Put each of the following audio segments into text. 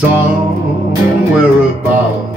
Somewhere above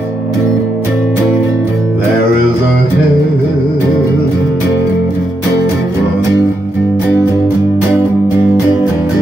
there is a heaven.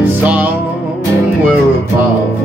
Somewhere above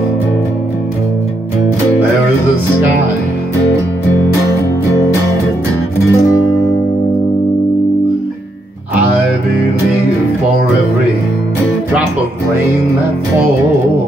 there is a sky. I believe for every drop of rain that falls,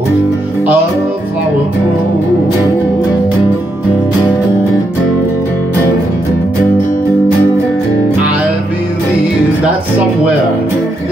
I believe that somewhere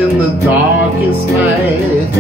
in the darkest night,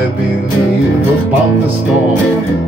I believe above the storm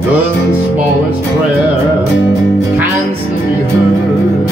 the smallest prayer can still be heard.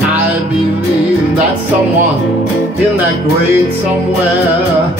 I believe that someone in that great somewhere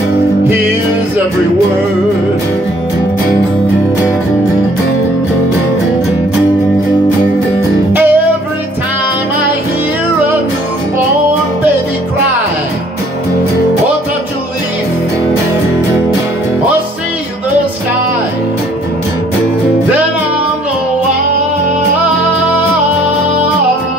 hears every word.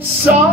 So